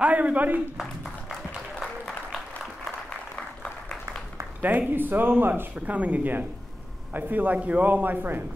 Hi, everybody. Thank you so much for coming again. I feel like you're all my friends.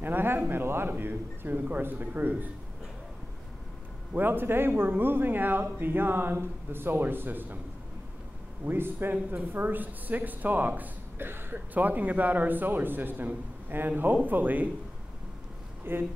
And I have met a lot of you through the course of the cruise. Well, today we're moving out beyond the solar system. We spent the first six talks talking about our solar system, and hopefully it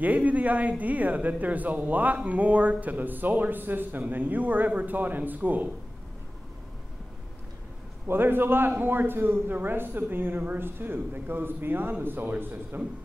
gave you the idea that there's a lot more to the solar system than you were ever taught in school. Well, there's a lot more to the rest of the universe, too, that goes beyond the solar system.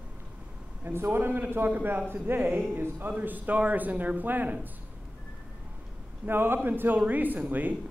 And so, what I'm going to talk about today is other stars and their planets. Now, up until recently,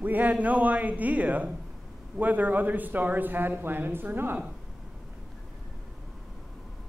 we had no idea whether other stars had planets or not.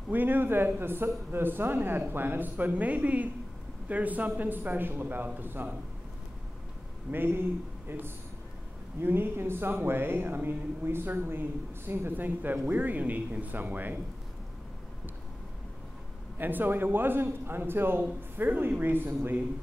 We knew that the, the sun had planets, but maybe there's something special about the sun. Maybe it's unique in some way. I mean, we certainly seem to think that we're unique in some way. And so it wasn't until fairly recently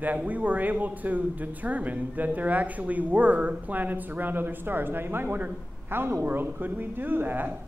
that we were able to determine that there actually were planets around other stars. Now, you might wonder, how in the world could we do that?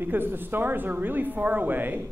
Because the stars are really far away,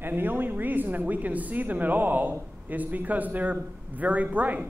and the only reason that we can see them at all is because they're very bright.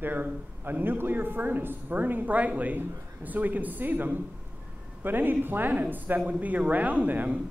They're a nuclear furnace burning brightly, and so we can see them. But any planets that would be around them,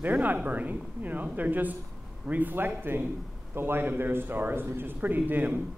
they're not burning, you know, they're just reflecting the light of their stars, which is pretty dim.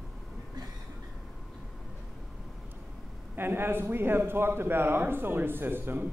And as we have talked about our solar system,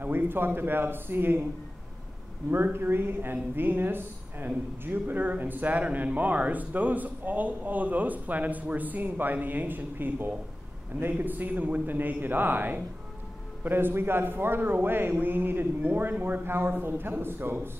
and we've talked about seeing Mercury and Venus and Jupiter and Saturn and Mars, those, all, all of those planets were seen by the ancient people, and they could see them with the naked eye. But as we got farther away, we needed more and more powerful telescopes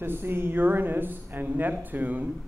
to see Uranus and Neptune,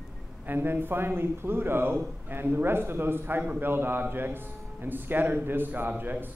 and then finally Pluto and the rest of those Kuiper Belt objects and scattered disk objects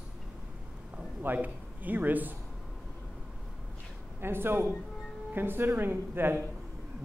like Eris. And so, considering that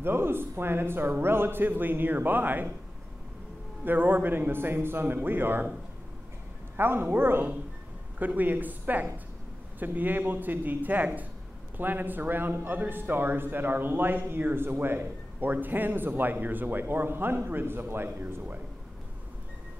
those planets are relatively nearby, they're orbiting the same sun that we are, how in the world could we expect to be able to detect planets around other stars that are light years away, or tens of light years away, or hundreds of light years away?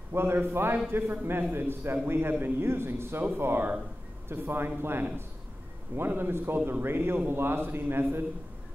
Well, there are five different methods that we have been using so far to find planets. One of them is called the radial velocity method,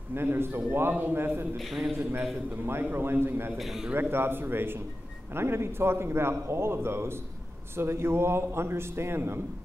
and then there's the wobble method, the transit method, the microlensing method, and direct observation. And I'm going to be talking about all of those so that you all understand them.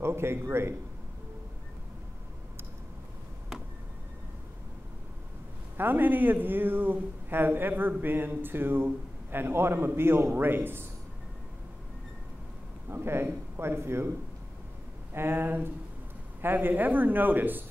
Okay, great. How many of you have ever been to an automobile race? Okay, quite a few. And have you ever noticed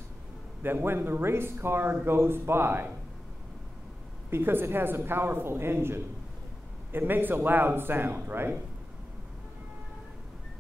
that when the race car goes by, because it has a powerful engine, it makes a loud sound, right?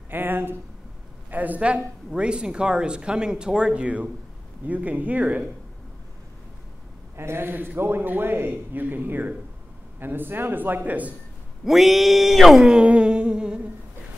And as that racing car is coming toward you, you can hear it. And as it's going away, you can hear it. And the sound is like this.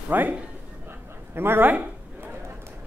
Right? Am I right?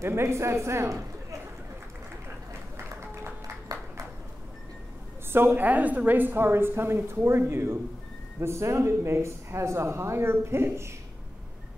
It makes that sound. So as the race car is coming toward you, the sound it makes has a higher pitch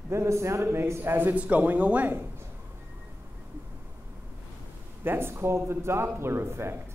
than the sound it makes as it's going away. That's called the Doppler effect.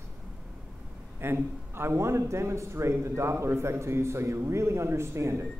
And I want to demonstrate the Doppler effect to you so you really understand it.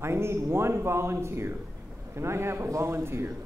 I need one volunteer. Can I have a volunteer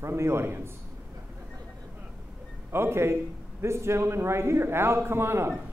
from the audience? Okay, this gentleman right here. Al, come on up.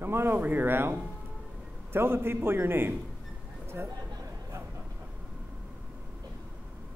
Come on over here, Al. Tell the people your name.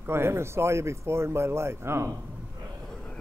Go ahead. I Never saw you before in my life. Oh.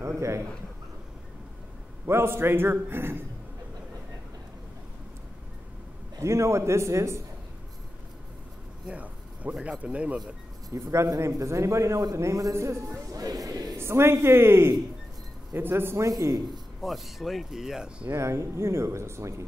Okay. Well, stranger, do you know what this is? Yeah, I What- forgot the name of it. You forgot the name. Does anybody know what the name of this is? Slinky. It's a slinky. Oh, Slinky, yes. Yeah, you knew it was a slinky.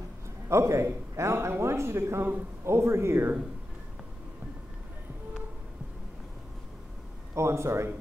Okay, Al, I want you to come over here. Oh, I'm sorry,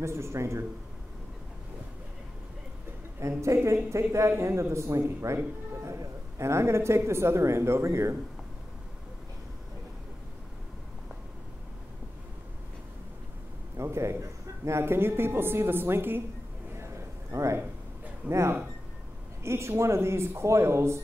Mr. Stranger. And take it, take that end of the slinky, right? And I'm going to take this other end over here. Okay. Now, can you people see the slinky? All right. Now, each one of these coils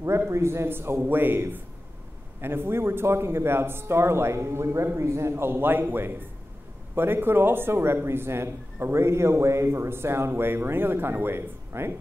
represents a wave. And if we were talking about starlight, it would represent a light wave. But it could also represent a radio wave or a sound wave or any other kind of wave, right?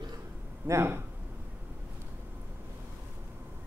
Now,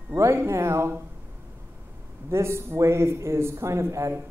right now, this wave is kind of at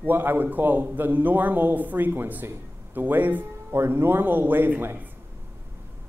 what I would call the normal frequency, the wave or normal wavelength.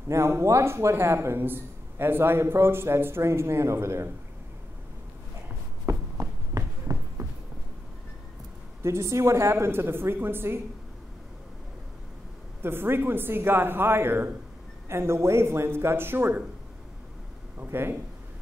Now, watch what happens as I approach that strange man over there. Did you see what happened to the frequency? The frequency got higher and the wavelength got shorter. Okay?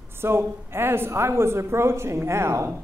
So, as I was approaching Al,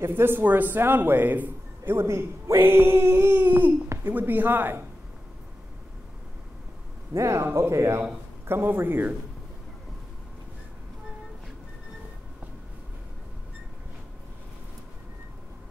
if this were a sound wave, it would be wee, it would be high. Now, okay, Al, come over here.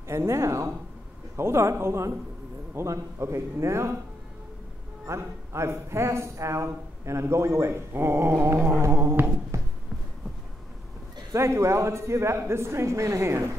And now, hold on, hold on, hold on. Okay, now I'm, I've passed Al and I'm going away. Thank you, Al. Let's give Al, this strange man a hand.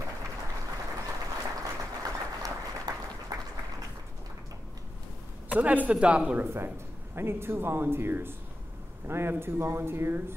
So that's the Doppler effect. I need two volunteers. Can I have two volunteers?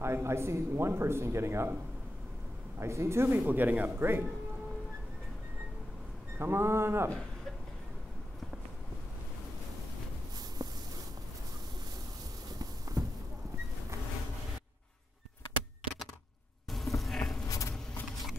I, I see one person getting up. I see two people getting up. Great. Come on up.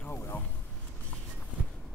Oh well.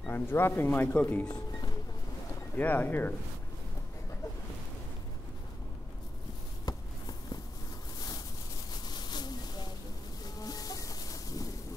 I'm dropping my cookies. Yeah, here.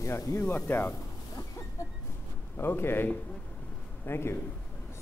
Yeah, you lucked out. Okay. Thank you.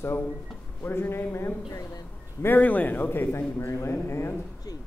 So, what is your name, ma'am? Mary Lynn. Mary Lynn. Okay, thank you, Mary Lynn. And Jean.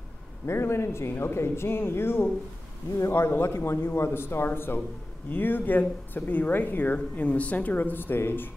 Mary Lynn and Jean. Okay, Jean, you you are the lucky one. You are the star. So you get to be right here in the center of the stage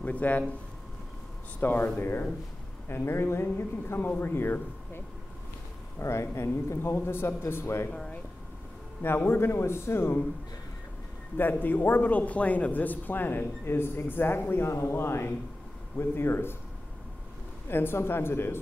with that star there. And Mary Lynn, you can come over here. Okay. All right, and you can hold this up this way. All right. Now we're going to assume that the orbital plane of this planet is exactly on a line with the Earth. And sometimes it is.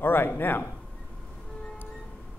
All right, now,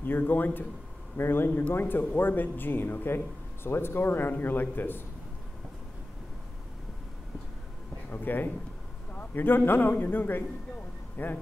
you're going to, Mary Lynn, you're going to orbit Jean, okay? So let's go around here like this. Okay? Stop. You're doing, no, no, you're doing great. Yeah.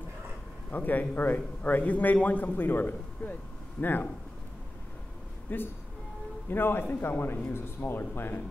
Okay, all right, all right. You've made one complete orbit. Good. Now, this, you know, I think I want to use a smaller planet.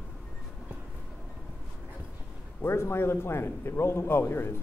Where's my other planet? It rolled. Oh, here it is.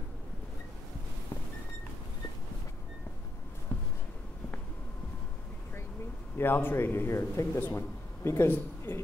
Yeah, I'll trade you here. Take this one because i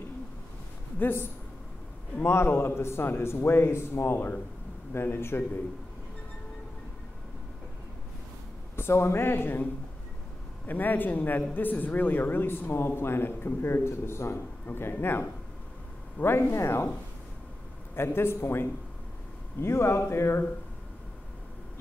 this model of the sun is way smaller than it should be. So imagine, imagine that this is really a really small planet compared to the sun. Okay, now, right now, at this point, you out there,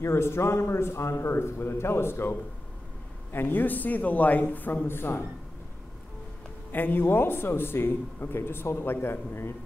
you're astronomers on Earth with a telescope, and you see the light from the sun. And you also see, okay, just hold it like that, Marion.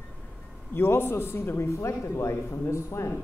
You also see the reflected light from this planet.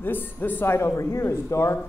This, this side over here is dark,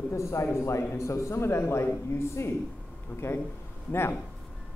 but this side is light. And so some of that light you see. Okay? Now,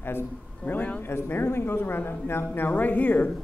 as Mary Lynn, as Mary Lynn goes around now, now, now right here,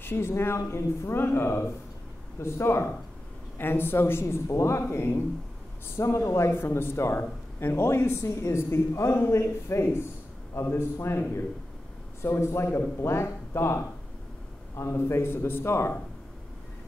she's now in front of the star. And so she's blocking some of the light from the star. And all you see is the unlit face of this planet here. So it's like a black dot on the face of the star.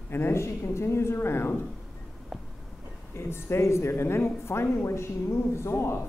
And as she continues around, it stays there. And then finally, when she moves off,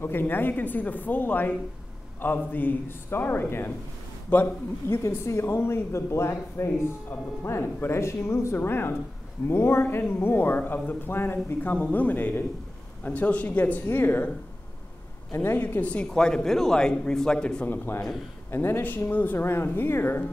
okay, now you can see the full light of the star again, but you can see only the black face of the planet. But as she moves around, more and more of the planet become illuminated until she gets here, and then you can see quite a bit of light reflected from the planet. And then as she moves around here,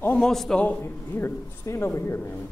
almost the whole here, stand over here, Mary.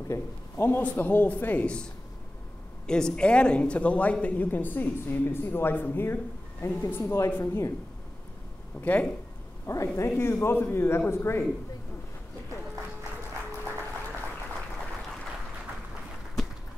Okay, almost the whole face is adding to the light that you can see. So you can see the light from here, and you can see the light from here. Okay? All right, thank you, both of you. That was great.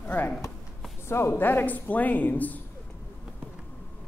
All right. So that explains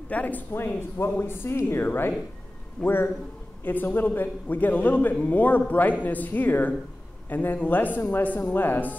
that explains what we see here, right? Where it's a little bit we get a little bit more brightness here and then less and less and less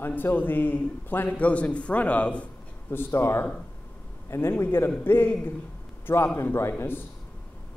until the planet goes in front of the star and then we get a big drop in brightness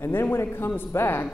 and then when it comes back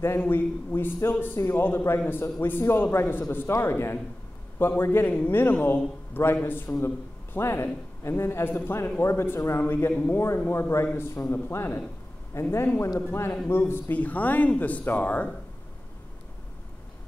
then we, we still see all the brightness of, we see all the brightness of the star again but we're getting minimal brightness from the planet. And then as the planet orbits around, we get more and more brightness from the planet. And then when the planet moves behind the star,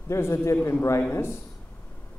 there's a dip in brightness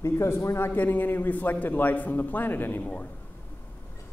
because we're not getting any reflected light from the planet anymore.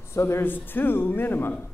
So there's two minima.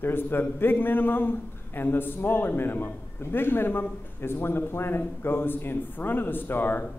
There's the big minimum and the smaller minimum. The big minimum is when the planet goes in front of the star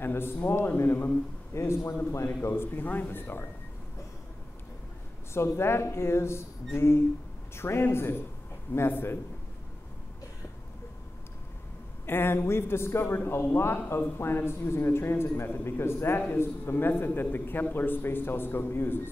and the smaller minimum is when the planet goes behind the star. So that is the transit method. And we've discovered a lot of planets using the transit method because that is the method that the Kepler Space Telescope uses.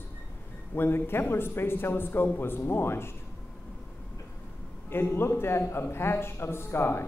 When the Kepler Space Telescope was launched, it looked at a patch of sky,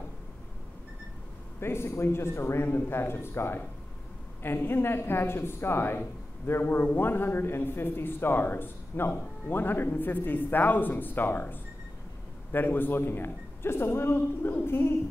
basically just a random patch of sky. And in that patch of sky, there were 150 stars, no, 150,000 stars that it was looking at. Just a little, little teeny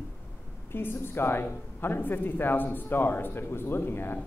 piece of sky, 150,000 stars that it was looking at.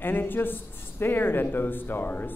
And it just stared at those stars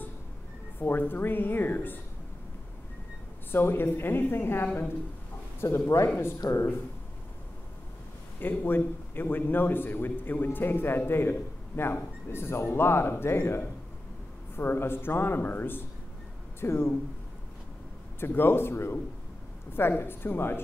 for three years. So if anything happened to the brightness curve, it would, it would notice it. It would, it would take that data. Now, this is a lot of data for astronomers to, to go through. In fact, it's too much.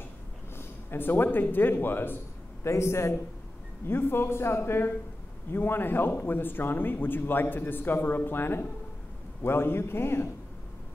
And so what they did was they said, you folks out there, you want to help with astronomy? Would you like to discover a planet? Well, you can.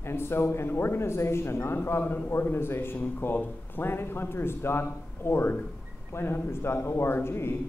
And so an organization, a nonprofit organization called planethunters.org, planethunters.org,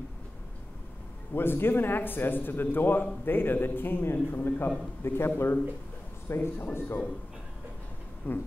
was given access to the data that came in from the, Kepler Space Telescope. Hmm.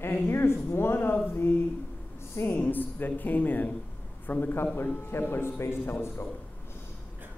And here's one of the scenes that came in from the Kepler, Kepler Space Telescope.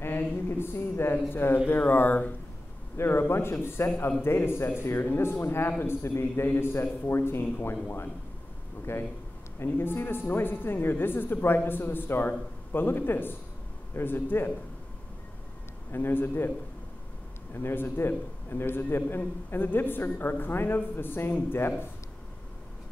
And you can see that uh, there are there are a bunch of set of data sets here, and this one happens to be data set 14.1. Okay? And you can see this noisy thing here. This is the brightness of the star. But look at this. There's a dip. And there's a dip. And there's a dip. And there's a dip. And, and the dips are, are kind of the same depth.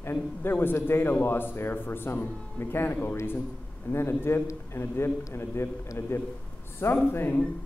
And there was a data loss there for some mechanical reason. And then a dip, and a dip, and a dip, and a dip. Something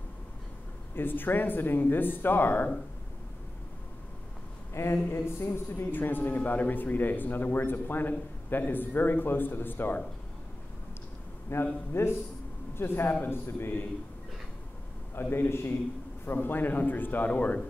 is transiting this star, and it seems to be transiting about every three days. In other words, a planet that is very close to the star. Now, this just happens to be a data sheet from planethunters.org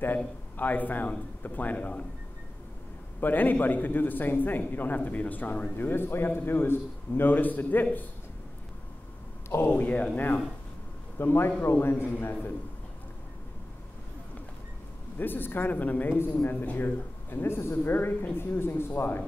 that I found the planet on. But anybody could do the same thing. You don't have to be an astronomer to do this. All you have to do is notice the dips. Oh, yeah, now, the microlensing method. this is kind of an amazing method here, and this is a very confusing slide.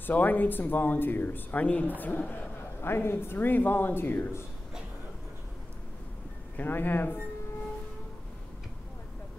So I need some volunteers. I need, I need three volunteers. Can I have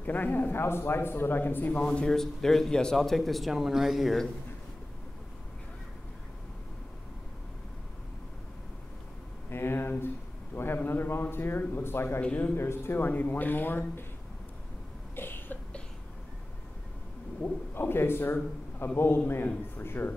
can I have house lights so that I can see volunteers? There, yes, I'll take this gentleman right here. And do I have another volunteer? Looks like I do. There's two. I need one more. Okay, sir. A bold man, for sure.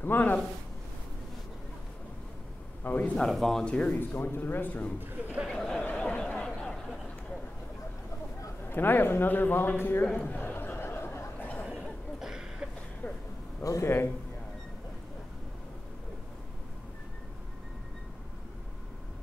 Come on up. Oh, he's not a volunteer. He's going to the restroom. Can I have another volunteer? Okay.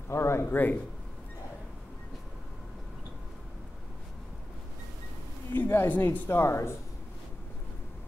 All right, great. You guys need stars.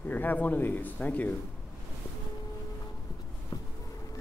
Here, have one of these. Thank you.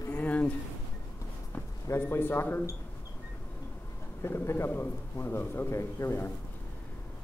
And you guys play soccer? Pick up, pick up one of those. Okay, here we are.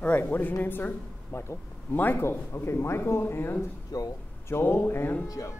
All right, what is your name, sir? Michael. Michael. Okay, Michael and Joel. Joel and Joe.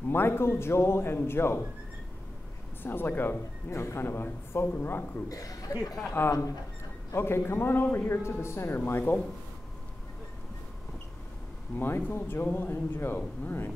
Michael, Joel, and Joe. Sounds like a, you know, kind of a folk and rock group. Um, okay, come on over here to the center, Michael. Michael, Joel, and Joe. All right.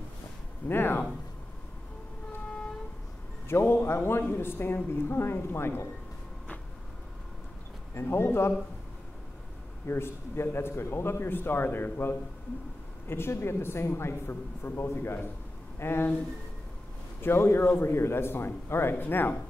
Now, Joel, I want you to stand behind Michael and hold up your, yeah, that's good. Hold up your star there. Well, it should be at the same height for, for both of you guys. And Joe, you're over here. That's fine. All right. Now,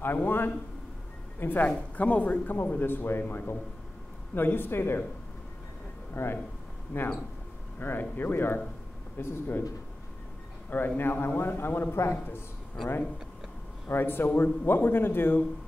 I want, in fact, come over, come over this way, Michael. No, you stay there. All right. Now, all right. Here we are. This is good. All right. Now, I want, I want to practice. All right. All right. So we're, what we're going to do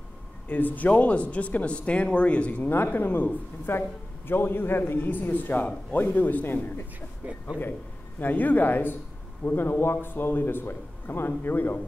is Joel is just going to stand where he is. He's not going to move. In fact, Joel, you have the easiest job. All you do is stand there. Okay. Now, you guys, we're going to walk slowly this way. Come on, here we go.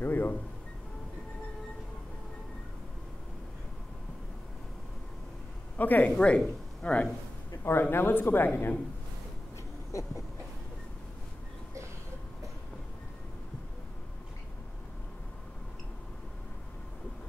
Here we go. Okay, great. All right. All right, now let's go back again.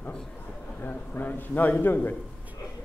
Oh, no, you're doing good.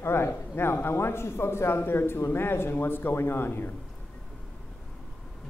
All right, now I want you folks out there to imagine what's going on here.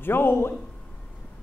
Joel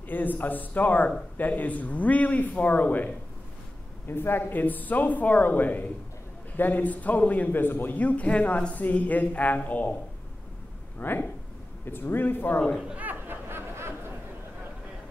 is a star that is really far away. In fact, it's so far away that it's totally invisible. You cannot see it at all. Right? It's really far away.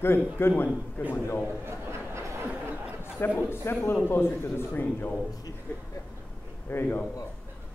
Good, good one, good one, Joel. Step, step a little closer to the screen, Joel. There you go.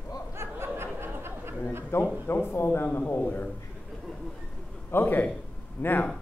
Don't, don't fall down the hole there. Okay, now,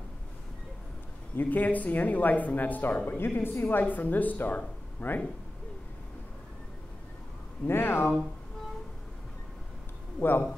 you can't see any light from that star, but you can see light from this star, right? Now, well,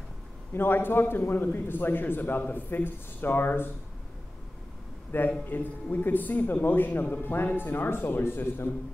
you know, I talked in one of the previous lectures about the fixed stars, that if we could see the motion of the planets in our solar system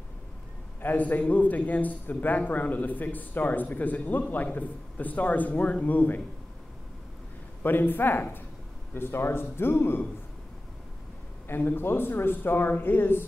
as they moved against the background of the fixed stars because it looked like the, the stars weren't moving. But in fact, the stars do move. And the closer a star is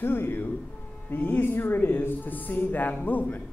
to you, the easier it is to see that movement.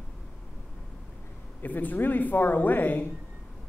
If it's really far away,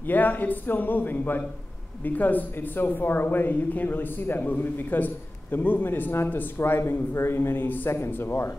yeah, it's still moving, but because it's so far away, you can't really see that movement because the movement is not describing very many seconds of arc.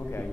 Okay.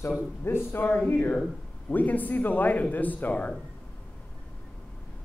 So this star here, we can see the light of this star.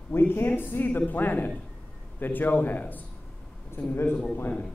We can't see the planet that Joe has. It's an invisible planet.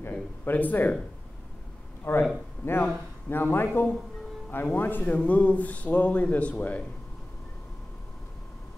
Okay. But it's there. All right. Now, now Michael, I want you to move slowly this way.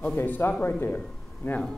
Okay, stop right there. Now,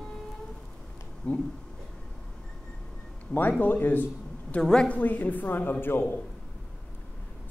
Michael is directly in front of Joel.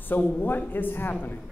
So, what is happening?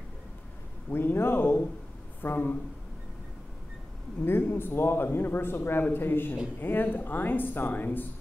We know from Newton's law of universal gravitation and Einstein's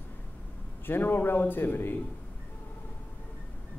general relativity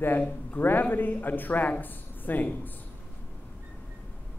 that gravity attracts things.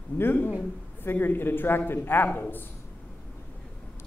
Newton figured it attracted apples,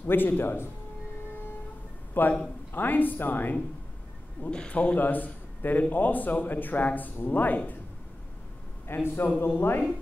which it does. But Einstein told us that it also attracts light. And so the light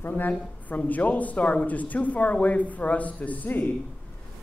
from that from Joel's star, which is too far away for us to see,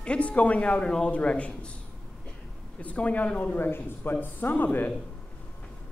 it's going out in all directions. It's going out in all directions, but some of it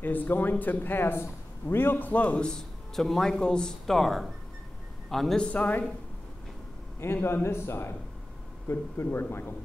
is going to pass real close to Michael's star on this side and on this side. Good, good work, Michael.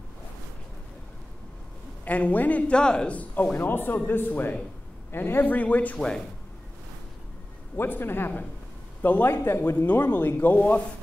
And when it does, oh, and also this way, and every which way, what's going to happen? The light that would normally go off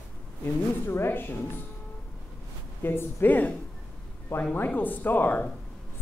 in these directions gets bent by Michael's star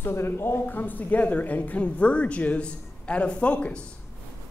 so that it all comes together and converges at a focus.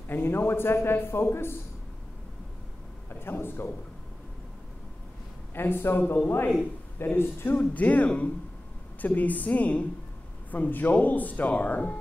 And you know what's at that focus? A telescope. And so the light that is too dim to be seen from Joel's star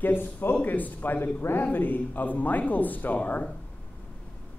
gets focused by the gravity of Michael's star,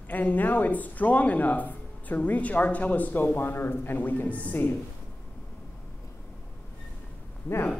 and now it's strong enough to reach our telescope on Earth and we can see it. Now,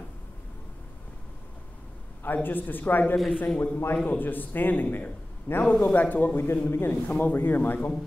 I've just described everything with Michael just standing there. Now we'll go back to what we did in the beginning. Come over here, Michael.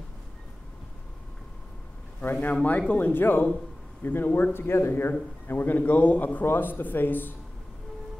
All right, now Michael and Joe, you're going to work together here, and we're going to go across the face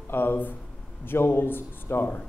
of Joel's star.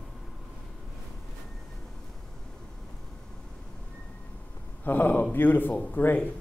Oh, beautiful. Great.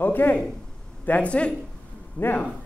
Okay, that's it. Now,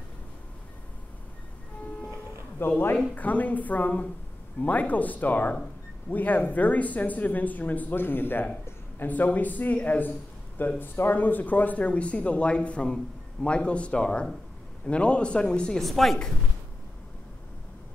the light coming from Michael's star, we have very sensitive instruments looking at that. And so we see as the star moves across there, we see the light from Michael's star. And then all of a sudden we see a spike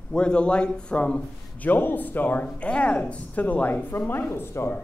where the light from Joel's star adds to the light from Michael's star.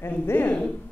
And then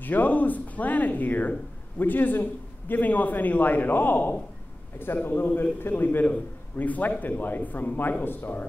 Joe's planet here, which isn't giving off any light at all, except a little bit, piddly bit of reflected light from Michael's star,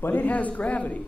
but it has gravity.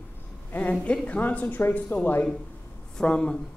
And it concentrates the light from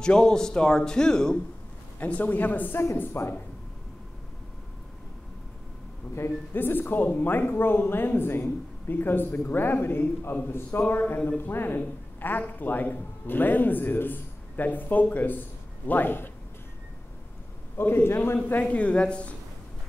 Joel's star too, and so we have a second spike. Okay? This is called microlensing because the gravity of the star and the planet act like lenses that focus light. Okay, gentlemen, thank you. That's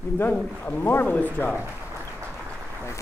You've done a marvelous job. Thank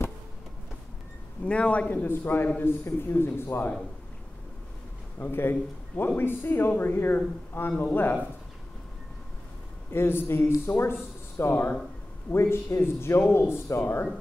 you. Now I can describe this confusing slide. Okay, what we see over here on the left is the source star, which is Joel's star.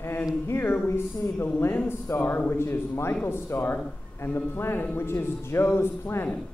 And here we see the lens star, which is Michael's star, and the planet, which is Joe's planet.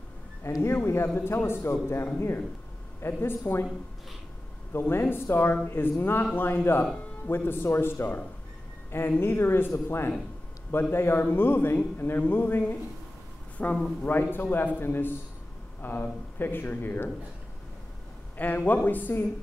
And here we have the telescope down here. At this point, the lens star is not lined up with the source star, and neither is the planet. But they are moving, and they're moving from right to left in this uh, picture here. And what we see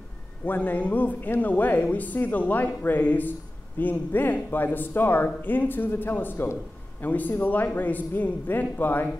when they move in the way, we see the light rays being bent by the star into the telescope. And we see the light rays being bent by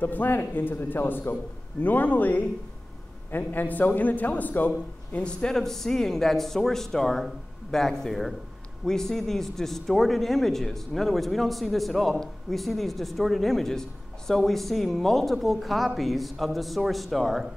the planet into the telescope. Normally, and, and so in the telescope, instead of seeing that source star back there, we see these distorted images. In other words, we don't see this at all. We see these distorted images. So we see multiple copies of the source star,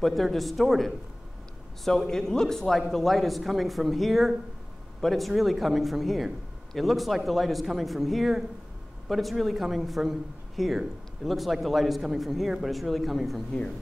but they're distorted. So it looks like the light is coming from here, but it's really coming from here. It looks like the light is coming from here, but it's really coming from here. It looks like the light is coming from here, but it's really coming from here.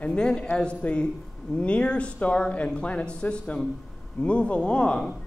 And then as the near star and planet system move along,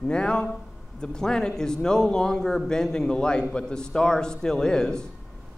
now the planet is no longer bending the light, but the star still is.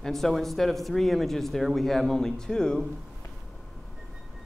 And so instead of three images there, we have only two.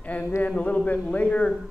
And then a little bit later,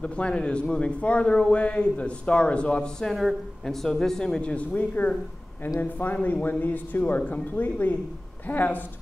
the planet is moving farther away, the star is off center, and so this image is weaker, and then finally, when these two are completely passed,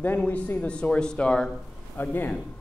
then we see the source star again.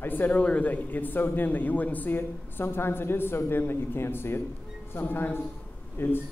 I said earlier that it's so dim that you wouldn't see it. Sometimes it is so dim that you can't see it. Sometimes it's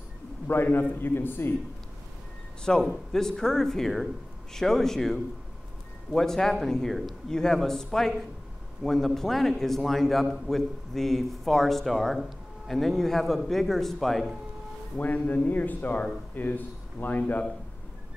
bright enough that you can see. So, this curve here shows you what's happening here. You have a spike when the planet is lined up with the far star, and then you have a bigger spike when the near star is lined up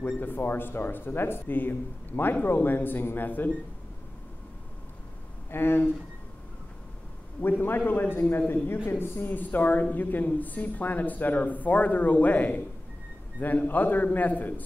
with the far star. So that's the microlensing method. And with the microlensing method, you can see star, you can see planets that are farther away than other methods.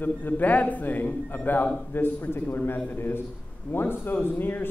The, the bad thing about this particular method is once those near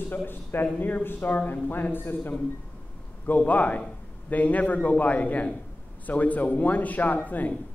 that near star and planet system go by, they never go by again. So it's a one-shot thing,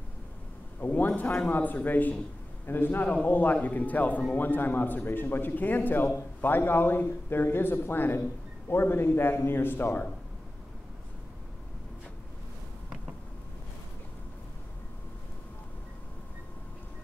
a one-time observation. And there's not a whole lot you can tell from a one-time observation, but you can tell, by golly, there is a planet orbiting that near star.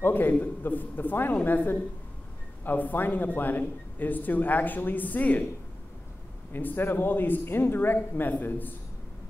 Okay, the, the, the, final method of finding a planet is to actually see it. Instead of all these indirect methods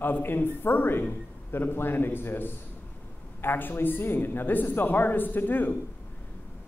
of inferring that a planet exists, actually seeing it. Now, this is the hardest to do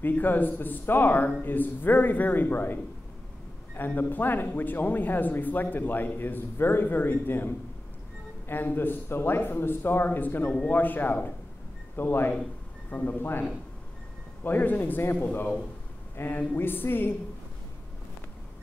because the star is very, very bright, and the planet, which only has reflected light, is very, very dim, and the, the light from the star is going to wash out the light from the planet. Well, here's an example, though, and we see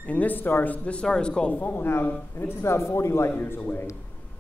in this star, this star is called Fomalhaut, and it's about 40 light years away.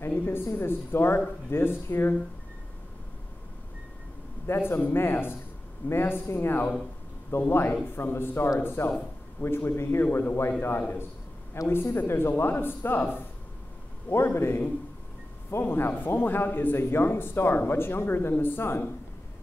And you can see this dark disk here. That's a mask masking out the light from the star itself, which would be here where the white dot is. And we see that there's a lot of stuff orbiting Fomalhaut. Fomalhaut is a young star, much younger than the sun,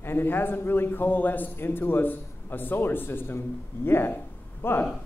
and it hasn't really coalesced into a, a solar system yet. But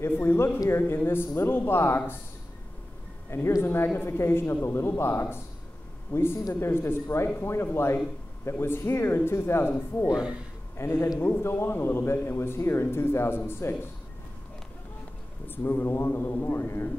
if we look here in this little box, and here's a magnification of the little box, we see that there's this bright point of light that was here in 2004, and it had moved along a little bit and was here in 2006. Let's move it along a little more here.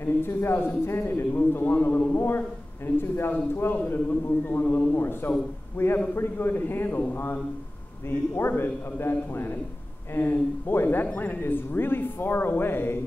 And in 2010, it had moved along a little more, and in 2012, it had moved along a little more. So we have a pretty good handle on the orbit of that planet. And boy, that planet is really far away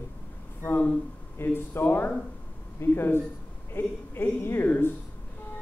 from its star because eight, eight years,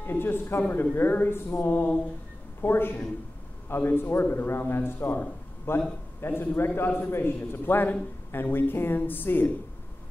it just covered a very small portion of its orbit around that star. But that's a direct observation. It's a planet, and we can see it.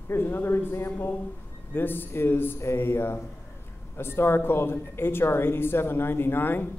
Here's another example. This is a, uh, a star called HR 8799,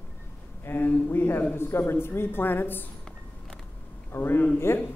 and we have discovered three planets around it.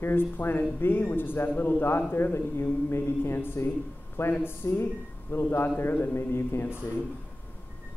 Here's planet B, which is that little dot there that you maybe can't see. Planet C, little dot there that maybe you can't see.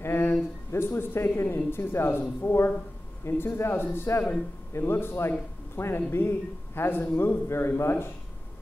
And this was taken in 2004. In 2007, it looks like planet B hasn't moved very much.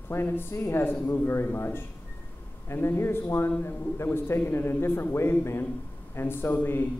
Planet C hasn't moved very much. And then here's one that was taken in a different wave band. And so the,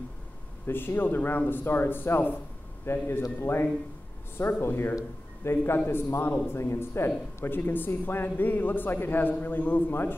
the shield around the star itself, that is a blank circle here, they've got this modeled thing instead. But you can see planet B looks like it hasn't really moved much.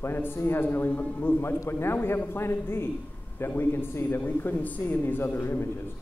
Planet C hasn't really moved much. But now we have a planet D that we can see that we couldn't see in these other images.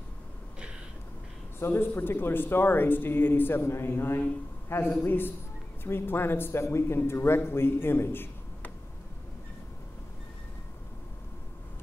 So this particular star, HD 8799, has at least three planets that we can directly image.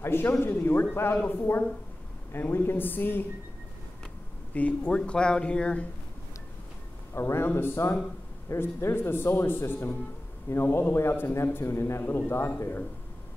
I showed you the Oort cloud before, and we can see the Oort cloud here around the sun. There's, there's the solar system, you know, all the way out to Neptune in that little dot there.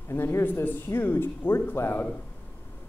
And then here's this huge Oort cloud,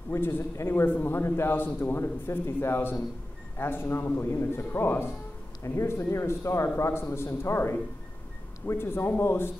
which is anywhere from 100,000 to 150,000 astronomical units across. And here's the nearest star, Proxima Centauri, which is almost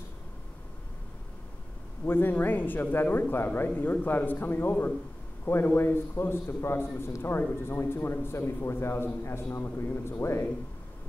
within range of that Oort cloud, right? The Oort cloud is coming over quite a ways close to Proxima Centauri, which is only 274,000 astronomical units away,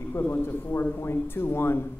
equivalent to 4.21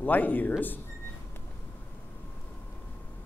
light years.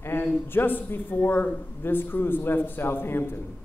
And just before this cruise left Southampton,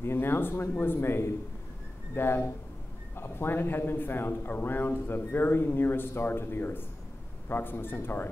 the announcement was made that a planet had been found around the very nearest star to the Earth, Proxima Centauri.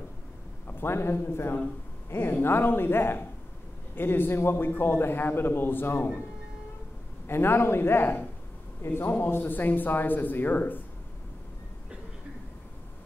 A planet had been found, and not only that, it is in what we call the habitable zone. And not only that, it's almost the same size as the Earth.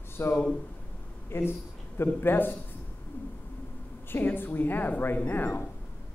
So it's the best chance we have right now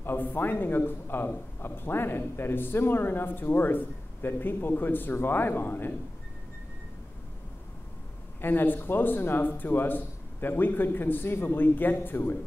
of finding a, a, a, planet that is similar enough to Earth that people could survive on it, and that's close enough to us that we could conceivably get to it.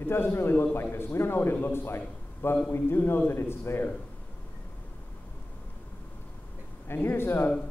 It doesn't really look like this. We don't know what it looks like, but we do know that it's there. And here's a,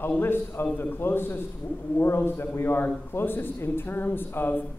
a list of the closest worlds that we are closest in terms of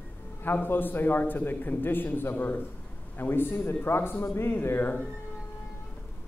how close they are to the conditions of Earth. And we see that Proxima b there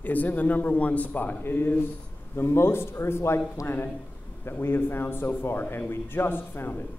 is in the number one spot. It is the most Earth like planet that we have found so far, and we just found it.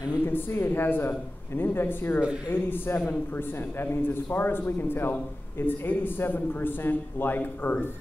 And you can see it has a, an index here of 87%. That means, as far as we can tell, it's 87% like Earth.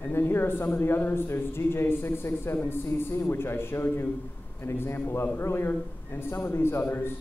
And then here are some of the others. There's GJ667cc, which I showed you an example of earlier, and some of these others.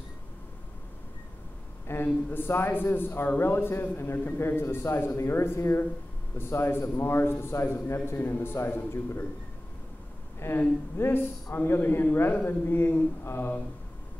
And the sizes are relative, and they're compared to the size of the Earth here, the size of Mars, the size of Neptune, and the size of Jupiter. And this, on the other hand, rather than being uh,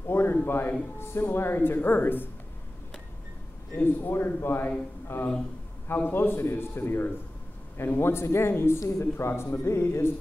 ordered by similarity to Earth, is ordered by uh, how close it is to the Earth. And once again, you see that Proxima b is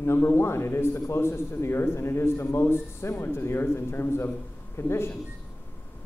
number one. It is the closest to the Earth, and it is the most similar to the Earth in terms of conditions.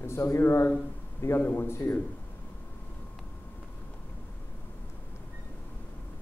And so here are the other ones here.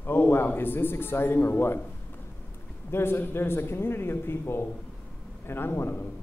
Oh, wow, is this exciting or what? There's a, there's a community of people, and I'm one of them,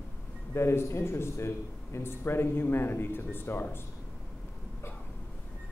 that is interested in spreading humanity to the stars.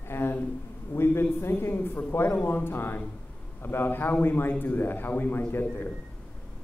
And we've been thinking for quite a long time about how we might do that, how we might get there.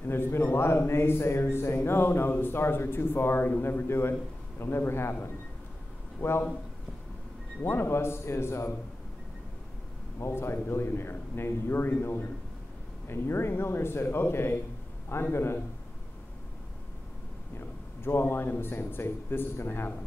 And there's been a lot of naysayers saying, no, no, the stars are too far, you'll never do it, it'll never happen. Well, one of us is a multi billionaire named Yuri Milner. And Yuri Milner said, okay, I'm going to draw a line in the sand and say, this is going to happen.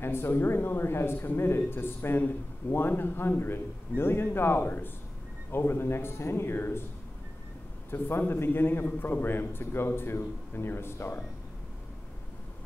And so Yuri Milner has committed to spend $100 million over the next 10 years to fund the beginning of a program to go to the nearest star.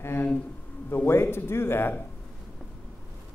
And the way to do that,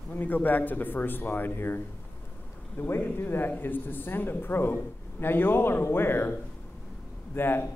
let me go back to the first slide here. The way to do that is to send a probe. Now, you all are aware that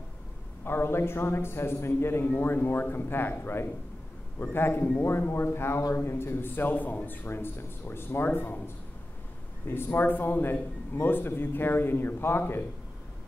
our electronics has been getting more and more compact, right? We're packing more and more power into cell phones, for instance, or smartphones. The smartphone that most of you carry in your pocket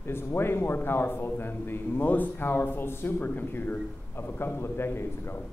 is way more powerful than the most powerful supercomputer of a couple of decades ago.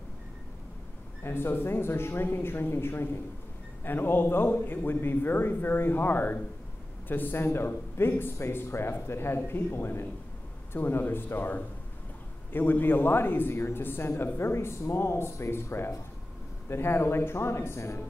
And so things are shrinking, shrinking, shrinking. And although it would be very, very hard to send a big spacecraft that had people in it to another star, it would be a lot easier to send a very small spacecraft that had electronics in it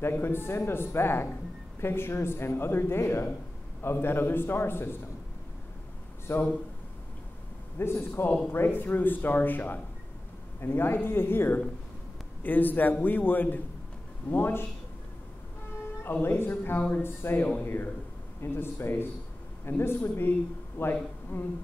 that could send us back pictures and other data of that other star system. So this is called Breakthrough Starshot. And the idea here is that we would launch a laser powered sail here into space, and this would be like mm,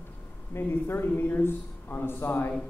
maybe 30 meters on a side,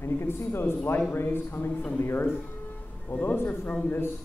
and you can see those light rays coming from the Earth. Well, those are from this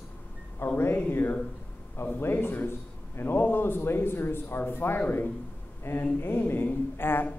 array here of lasers, and all those lasers are firing and aiming at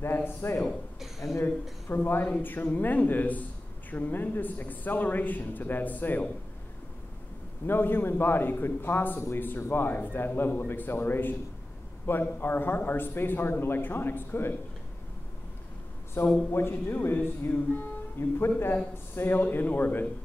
that sail. And they're providing tremendous, tremendous acceleration to that sail. No human body could possibly survive that level of acceleration. But our, our space hardened electronics could. So what you do is you, you put that sail in orbit,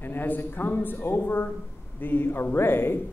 and as it comes over the array,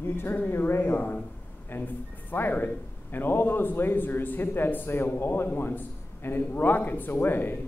you turn the array on and fire it, and all those lasers hit that sail all at once, and it rockets away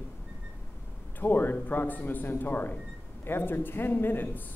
toward Proxima Centauri. After 10 minutes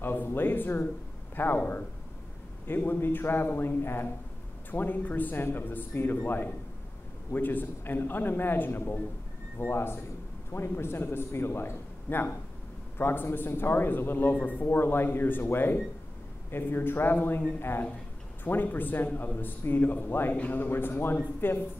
of laser power, it would be traveling at 20% of the speed of light, which is an unimaginable velocity. 20% of the speed of light. Now, Proxima Centauri is a little over four light years away. If you're traveling at 20% of the speed of light, in other words, one fifth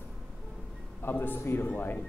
of the speed of light,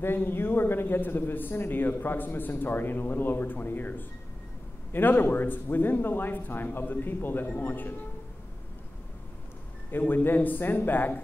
then you are going to get to the vicinity of Proxima Centauri in a little over 20 years. In other words, within the lifetime of the people that launch it. It would then send back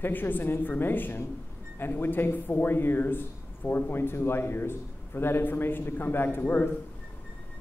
pictures and information, and it would take four years, 4.2 light years, for that information to come back to Earth.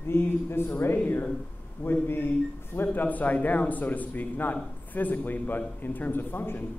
The, this array here would be flipped upside down, so to speak, not physically, but in terms of function.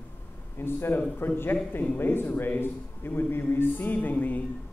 Instead of projecting laser rays, it would be receiving the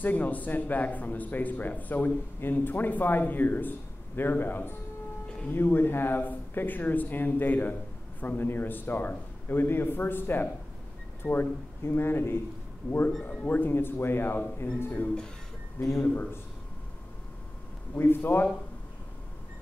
signal sent back from the spacecraft. So in 25 years, thereabouts, you would have pictures and data from the nearest star. It would be a first step toward humanity work, working its way out into the universe. We've thought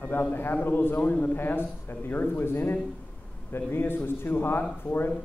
about the habitable zone in the past, that the Earth was in it, that Venus was too hot for it,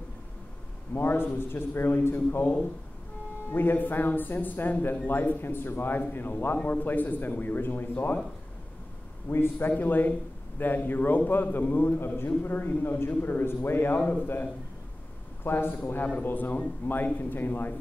Mars was just barely too cold. We have found since then that life can survive in a lot more places than we originally thought. We speculate that Europa, the moon of Jupiter, even though Jupiter is way out of the classical habitable zone, might contain life.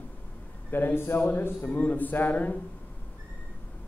That Enceladus, the moon of Saturn,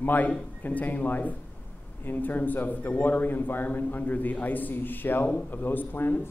might contain life in terms of the watery environment under the icy shell of those planets.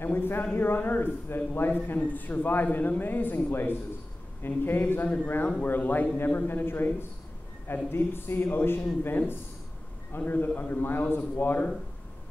And we found here on Earth that life can survive in amazing places in caves underground where light never penetrates, at deep sea ocean vents under, the, under miles of water,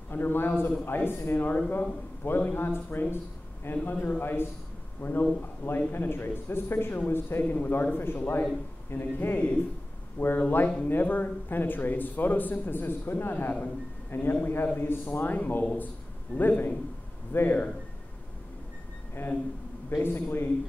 under miles of ice in Antarctica, boiling hot springs, and under ice where no light penetrates. This picture was taken with artificial light in a cave where light never penetrates, photosynthesis could not happen, and yet we have these slime molds living there and basically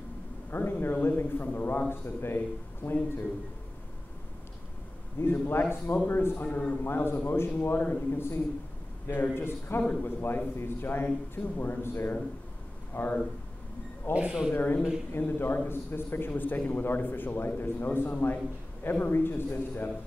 earning their living from the rocks that they cling to. These are black smokers under miles of ocean water, and you can see they're just covered with life. These giant tube worms there are also there in the, in the dark. This, this picture was taken with artificial light. There's no sunlight ever reaches this depth,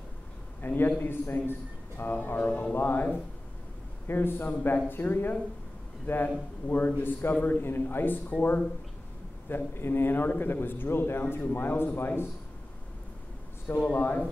and yet these things uh, are alive. Here's some bacteria that were discovered in an ice core that in Antarctica that was drilled down through miles of ice, still alive.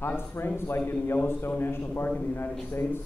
Hot springs, like in Yellowstone National Park in the United States,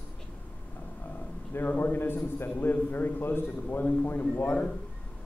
uh, there are organisms that live very close to the boiling point of water,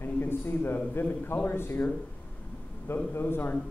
and you can see the vivid colors here. Th- those aren't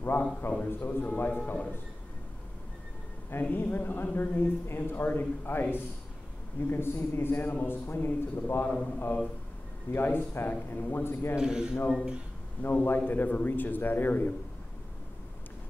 rock colors, those are life colors. And even underneath Antarctic ice, you can see these animals clinging to the bottom of the ice pack, and once again, there's no, no light that ever reaches that area.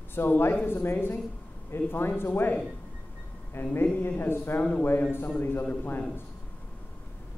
So life is amazing. It finds a way. And maybe it has found a way on some of these other planets.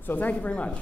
So thank you very much.